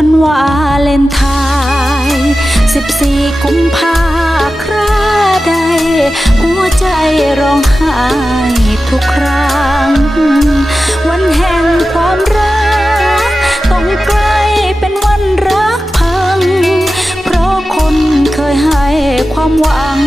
วันวาเลนไทน์14กุมภาคราใด หัวใจร้องไห้ทุกครั้ง วันแห่งความรักต้องใกล้เป็นวันรักพัง เพราะคนเคยให้ความหวัง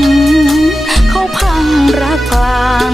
เขาพังรักกลาง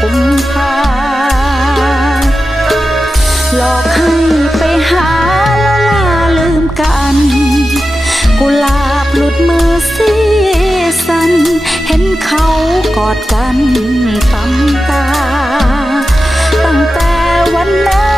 กุมภา อดกันตำตา ตั้งแต่วันนั้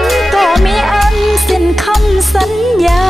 นก็มีอันสิ้นคำสัญญา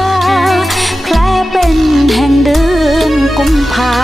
แผลเป็นแห่งเดือนกุมภา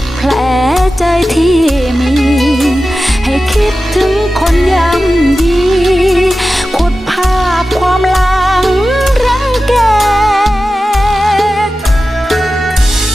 ดแผลใจที่มี ให้คิดถึงคนยำยีขุดภาพความหลังรังแก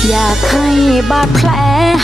อยากให้บาดแผล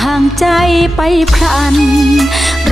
ห่างใจไปพลัน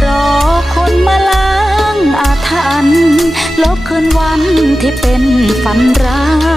รอคนมาล้างอาถรรพ์ลบคืนวันที่เป็นฝันร้าย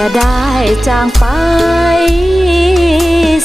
จะได้จางไป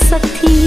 สักที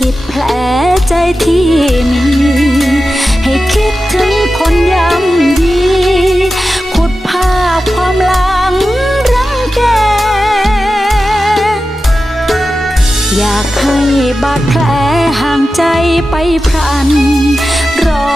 กิดแผลใจที่มี ให้คิดถึงคนยำยีขุดภาพความหลังรังแก อยากให้บาดแผลห่างใจไปพรัน รอ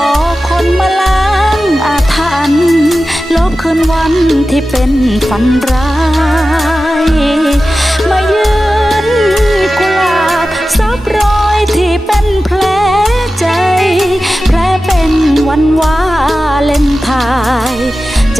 คนมาล้างอาถรรพ์ลบคืนวันที่เป็นฝันร้าย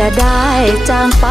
จะได้จางไป